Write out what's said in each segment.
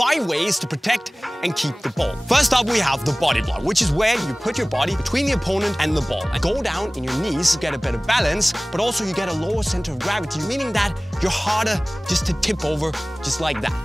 five ways to protect and keep the ball. First up, we have the body block, which is where you put your body between the opponent and the ball. And go down in your knees to get a better balance, but also you get a lower center of gravity, meaning that you're harder just to tip over just like that.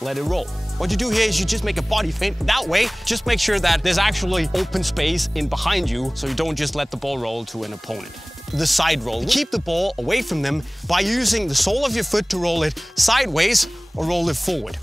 Let it roll. What you do here is you just make a body feint. That way, just make sure that there's actually open space in behind you so you don't just let the ball roll to an opponent. The side roll. Keep the ball away from them by using the sole of your foot to roll it sideways or roll it forward.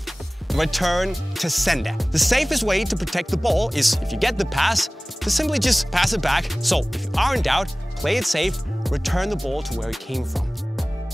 Return to sender. The safest way to protect the ball is, if you get the pass, to simply just pass it back. So if you are in doubt, play it safe, return the ball to where it came from.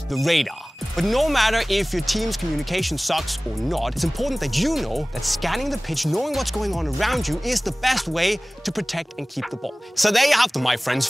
The radar. But no matter if your team's communication sucks or not, it's important that you know that scanning the pitch, knowing what's going on around you is the best way to protect and keep the ball. So there you have them, my friends.